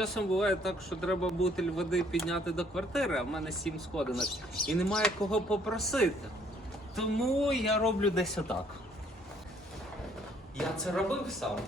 часом буває так, що треба бутиль води підняти до квартири, а в мене сім сходинок, і немає кого попросити. Тому я роблю десь отак. Я це робив сам.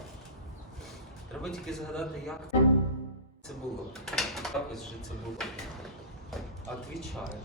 Треба тільки згадати, як це було. Якось же це було. Отвічаю.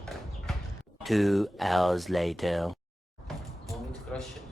Two hours later. Мабуть, краще.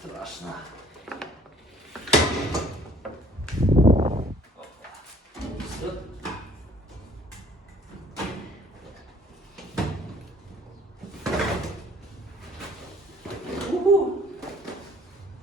Страшно.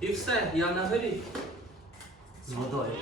І все, я на горі. З водою.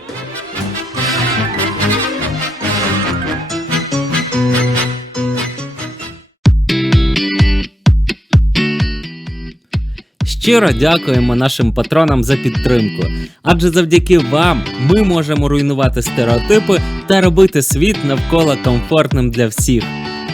Щиро дякуємо нашим патронам за підтримку, адже завдяки вам ми можемо руйнувати стереотипи та робити світ навколо комфортним для всіх.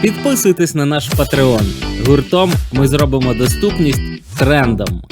Підписуйтесь на наш Patreon. Гуртом ми зробимо доступність трендом.